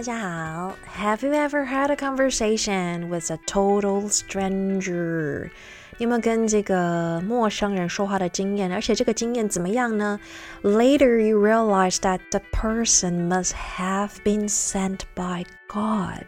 大家好。Have you ever had a conversation with a total stranger？你有没有跟这个陌生人说话的经验？而且这个经验怎么样呢？Later you realize that the person must have been sent by God。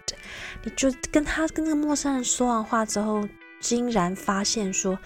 你就跟他跟那个陌生人说完话之后，竟然发现说：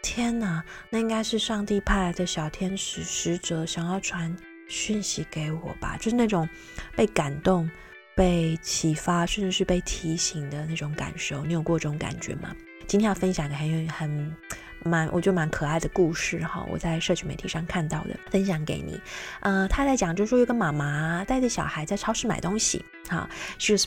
天哪，那应该是上帝派来的小天使使者，想要传。讯息给我吧，就是那种被感动、被启发，甚至是被提醒的那种感受。你有过这种感觉吗？今天要分享一个很很。蛮，我觉得蛮可爱的故事哈，我在社群媒体上看到的，分享给你。呃，他在讲，就是说有个妈妈带着小孩在超市买东西，哈，she was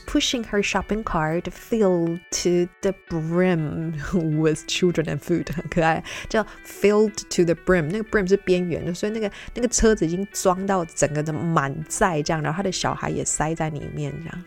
pushing her shopping cart filled to the brim with children and food，很可爱，叫 filled to the brim，那个 brim 是边缘的，所以那个那个车子已经装到整个的满载这样，然后他的小孩也塞在里面这样。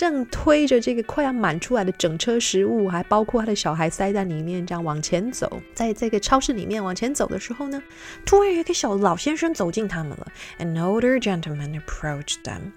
正推着这个快要满出来的整车食物，还包括他的小孩塞在里面，这样往前走，在这个超市里面往前走的时候呢，突然有一个小老先生走进他们了。An older gentleman approached them.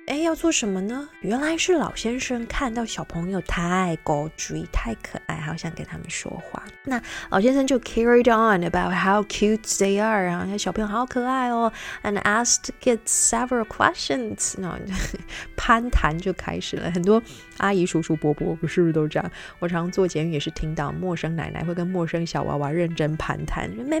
哎，要做什么呢？原来是老先生看到小朋友太古锥、太可爱，好想跟他们说话。那老先生就 carried on about how cute they are 啊，小朋友好可爱哦，and asked get several questions。那 攀谈就开始了，很多阿姨、叔叔、伯伯不是不是都这样？我常常做节目也是听到陌生奶奶会跟陌生小娃娃认真攀谈，妹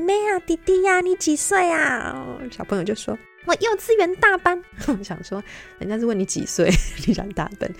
妹啊，弟弟呀、啊，你几岁啊？小朋友就说。我幼稚园大班，我想说，人家是问你几岁，你想大班，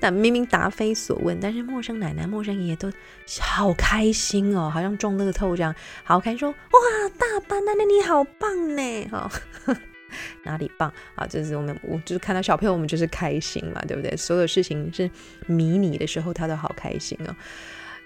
但明明答非所问。但是陌生奶奶、陌生爷爷都好开心哦，好像中乐透这样，好开心说哇，大班，那那你好棒呢，哈，哪里棒啊？就是我们，我就是看到小朋友，我们就是开心嘛，对不对？所有事情是迷你的时候，他都好开心哦。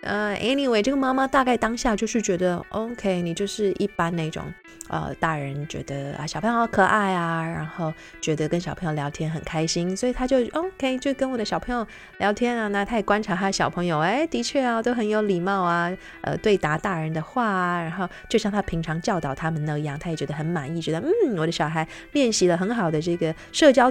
呃、，anyway，这个妈妈大概当下就是觉得，OK，你就是一般那种，呃，大人觉得啊，小朋友好可爱啊，然后觉得跟小朋友聊天很开心，所以他就 OK，就跟我的小朋友聊天啊。那他也观察他的小朋友，哎，的确啊，都很有礼貌啊，呃，对答大人的话啊，然后就像他平常教导他们那样，他也觉得很满意，觉得嗯，我的小孩练习了很好的这个社交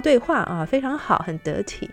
对话啊，非常好，很得体。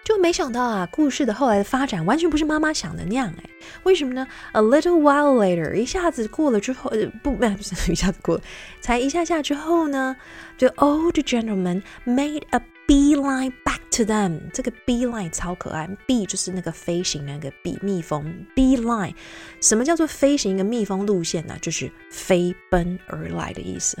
就没想到啊，故事的后来的发展完全不是妈妈想的那样哎，为什么呢？A little while later，一下子过了之后，呃，不，不是一下子过了，才一下下之后呢，the old gentleman made a beeline back to them。这个 beeline 超可爱，be 就是那个飞行那个 B 蜜蜂，beeline，什么叫做飞行一个蜜蜂路线呢？就是飞奔而来的意思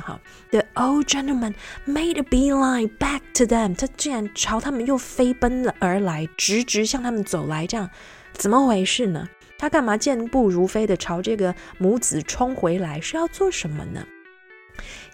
哈。The old gentleman made a beeline back to them。他竟然朝他们又飞奔了而来，直直向他们走来，这样怎么回事呢？他干嘛健步如飞的朝这个母子冲回来？是要做什么呢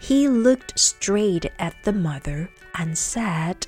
？He looked straight at the mother and said,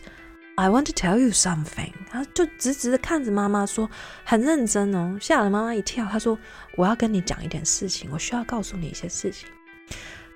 "I want to tell you something." 他就直直的看着妈妈说，很认真哦，吓了妈妈一跳。他说：“我要跟你讲一点事情，我需要告诉你一些事情。”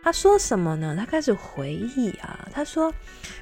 他说什么呢？他开始回忆啊。他说：“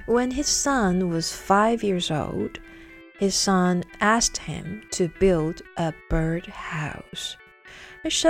When his son was five years old, his son asked him to build a bird house.”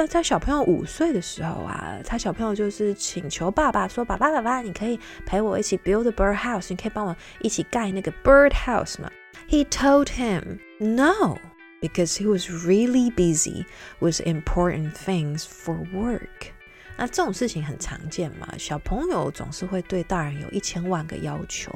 在小朋友五岁的时候啊，他小朋友就是请求爸爸说：“爸爸，爸爸，你可以陪我一起 build a bird house，你可以帮我一起盖那个 bird house 吗？”He told him no because he was really busy with important things for work。那这种事情很常见嘛，小朋友总是会对大人有一千万个要求，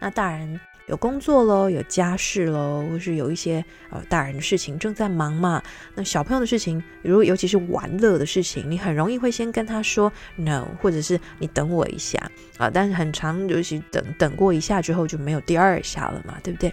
那大人。有工作喽，有家事喽，或是有一些呃大人的事情正在忙嘛。那小朋友的事情，如尤其是玩乐的事情，你很容易会先跟他说 no，或者是你等我一下啊。但是很长，尤其等等过一下之后就没有第二下了嘛，对不对？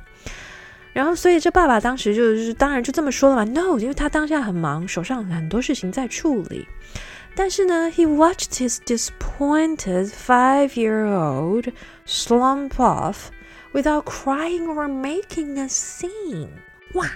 然后所以这爸爸当时就是当然就这么说了嘛，no，因为他当下很忙，手上很多事情在处理。但是呢，he watched his disappointed five-year-old slump off。Without crying or making a scene，哇！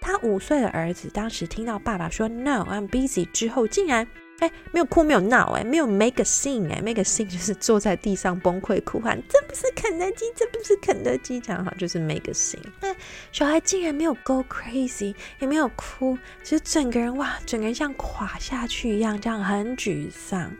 他五岁的儿子当时听到爸爸说 “No, I'm busy” 之后，竟然哎没有哭没有闹哎，没有 make a scene 哎，make a scene 就是坐在地上崩溃哭喊，这不是肯德基，这不是肯德基，这样哈就是 make a scene。小孩竟然没有 go crazy，也没有哭，其实整个人哇，整个人像垮下去一样，这样很沮丧。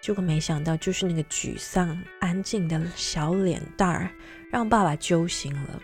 结果没想到，就是那个沮丧、安静的小脸蛋儿，让爸爸揪心了。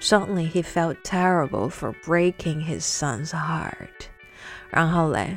Suddenly he felt terrible for breaking his son's heart。然后嘞，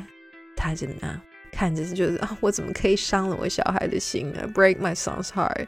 他怎么样？看着就是啊，我怎么可以伤了我小孩的心呢？Break my son's heart。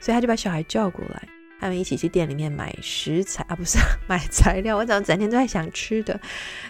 所以他就把小孩叫过来。他们一起去店里面买食材啊，不是买材料。我怎么整天都在想吃的。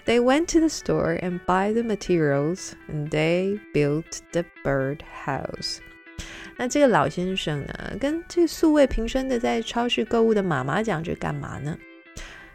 They went to the store and buy the materials, and they built the bird house。 那这个老先生呢，跟这素未平生的在超市购物的妈妈讲这干嘛呢？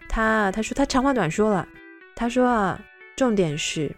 他他说他长话短说了。他说啊，重点是，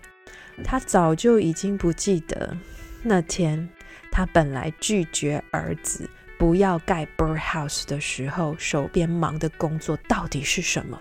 他早就已经不记得那天他本来拒绝儿子。不要盖 birdhouse 的时候，手边忙的工作到底是什么？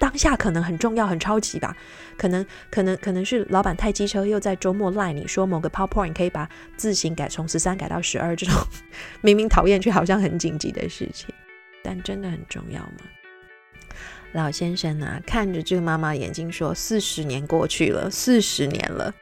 当下可能很重要、很超级吧？可能、可能、可能是老板太机车，又在周末赖你说某个 PowerPoint 可以把字型改从十三改到十二，这种 明明讨厌却好像很紧急的事情，但真的很重要吗？老先生啊，看着这个妈妈眼睛说：“四十年过去了，四十年了，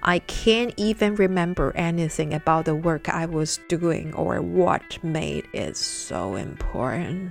I can't even remember anything about the work I was doing or what made it so important.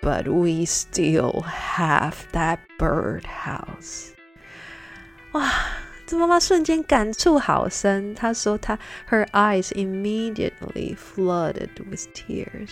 But we still have that birdhouse.” 哇，这妈妈瞬间感触好深。她说她：“Her eyes immediately flooded with tears.”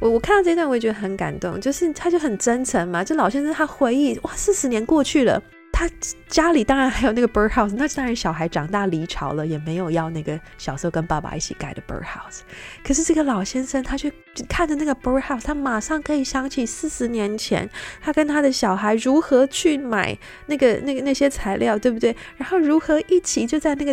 我我看到这段，我也觉得很感动，就是他就很真诚嘛。就老先生他回忆，哇，四十年过去了，他家里当然还有那个 bird house，那当然小孩长大离巢了，也没有要那个小时候跟爸爸一起盖的 bird house。可是这个老先生，他去看着那个 bird house，他马上可以想起四十年前他跟他的小孩如何去买那个那个那些材料，对不对？然后如何一起就在那个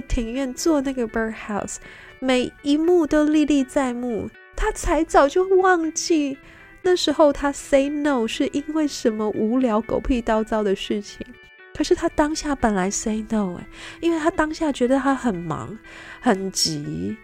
庭院做那个 bird house，每一幕都历历在目。他才早就忘记那时候他 say no 是因为什么无聊狗屁叨叨的事情。可是他当下本来 say no 哎，因为他当下觉得他很忙很急，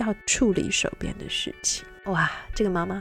要处理手边的事情。哇，这个妈妈，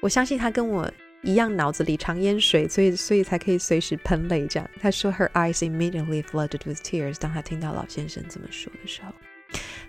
我相信她跟我一样脑子里常淹水，所以所以才可以随时喷泪这样。她说 her eyes immediately flooded with tears。当她听到老先生这么说的时候。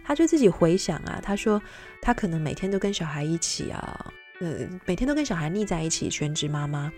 他就自己回想啊，他说他可能每天都跟小孩一起啊，呃，每天都跟小孩腻在一起，全职妈妈。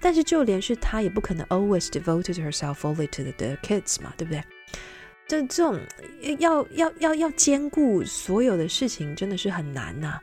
但是就连是他也不可能 always devoted herself fully to the, kids 嘛，对不对？这这种要要要要兼顾所有的事情，真的是很难呐、啊。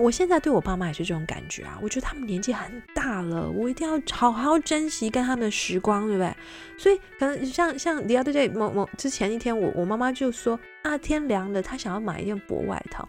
我现在对我爸妈也是这种感觉啊，我觉得他们年纪很大了，我一定要好好珍惜跟他们的时光，对不对？所以可能像像 the other day 某某之前一天我，我妈妈就说啊，天凉了，她想要买一件薄外套。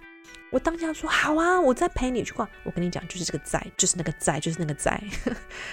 我当下说好啊，我再陪你去逛。我跟你讲，就是这个在，就是那个在，就是那个在。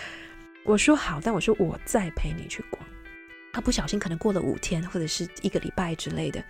我说好，但我说我再陪你去逛。他不小心可能过了五天或者是一个礼拜之类的。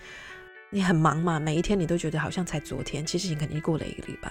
你很忙嘛，每一天你都觉得好像才昨天，其实你肯定过了一个礼拜。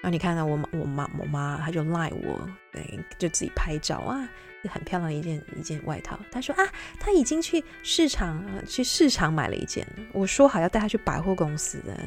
然后你看到我妈，我妈，我妈，她就赖我，对，就自己拍照啊，很漂亮一件一件外套。她说啊，她已经去市场去市场买了一件。我说好要带她去百货公司的，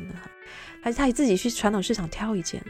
还是她自己去传统市场挑一件。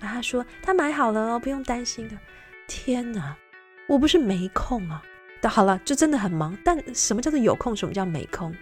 啊，她说她买好了哦，不用担心的。天哪，我不是没空啊。好了，就真的很忙。但什么叫做有空？什么叫没空？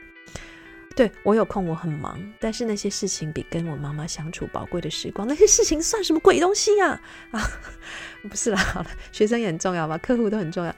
对，我有空，我很忙，但是那些事情比跟我妈妈相处宝贵的时光，那些事情算什么鬼东西啊？啊，不是啦，好了，学生也很重要吧，客户都很重要，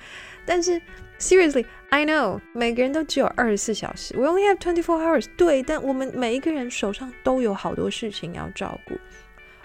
但是 seriously，I know 每个人都只有二十四小时，we only have twenty four hours。对，但我们每一个人手上都有好多事情要照顾。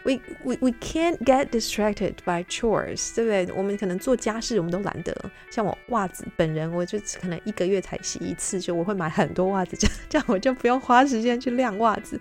We we we can't get distracted by chores，对不对？我们可能做家事，我们都懒得。像我袜子本人，我就可能一个月才洗一次，就我会买很多袜子，这样这样我就不用花时间去晾袜子。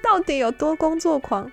到底有多工作狂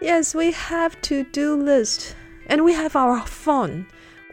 ？Yes, we have to do list, and we have our phone。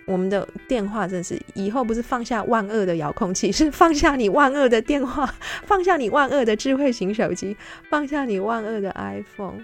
我们的电话真是以后不是放下万恶的遥控器，是放下你万恶的电话，放下你万恶的智慧型手机，放下你万恶的 iPhone。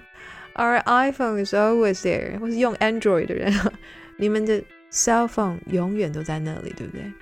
Our iPhone is always there。或是用 Android 的人，你们的 cell phone 永远都在那里，对不对？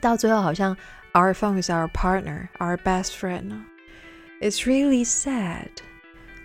到最后好像 Our phone is our partner, our best friend。It's really sad。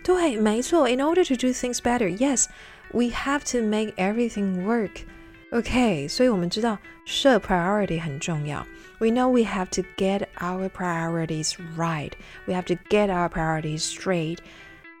对，没错。In order to do things better, yes, we have to make everything work. OK，所以我们知道设 priority 很重要。We know we have to get our priorities right. We have to get our priorities straight.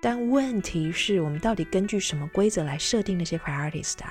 但问题是我们到底根据什么规则来设定那些 priorities 的？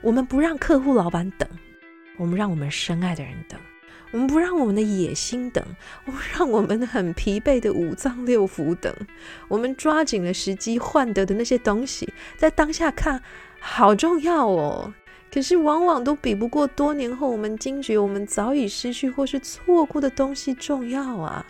我们不让客户、老板等，我们让我们深爱的人等。我们不让我们的野心等，我们让我们很疲惫的五脏六腑等。我们抓紧了时机换得的那些东西，在当下看好重要哦，可是往往都比不过多年后我们惊觉我们早已失去或是错过的东西重要啊。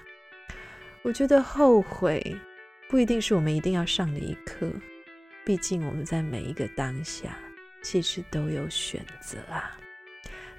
我觉得后悔不一定是我们一定要上的一课，毕竟我们在每一个当下其实都有选择啊。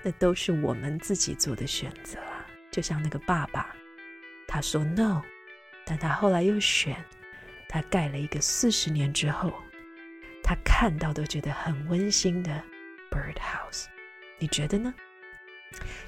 那都是我们自己做的选择啊，就像那个爸爸，他说 no，但他后来又选，他盖了一个四十年之后，他看到都觉得很温馨的 birdhouse，你觉得呢？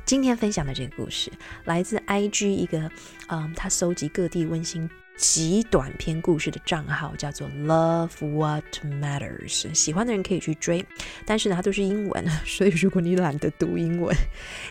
今天分享的这个故事来自 IG 一个，嗯，他搜集各地温馨。极短篇故事的账号叫做 Love What Matters，喜欢的人可以去追，但是呢，它都是英文，所以如果你懒得读英文，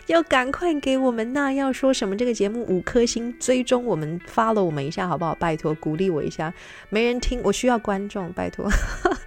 要赶快给我们那要说什么这个节目五颗星，追踪我们，follow 我们一下好不好？拜托鼓励我一下，没人听，我需要观众，拜托。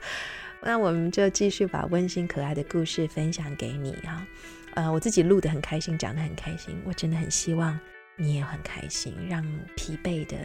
那我们就继续把温馨可爱的故事分享给你啊，呃，我自己录得很开心，讲得很开心，我真的很希望你也很开心，让疲惫的。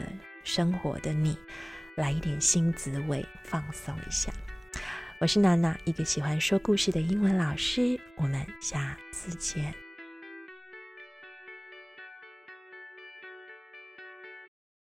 生活的你，来一点新滋味，放松一下。我是娜娜，一个喜欢说故事的英文老师。我们下次见。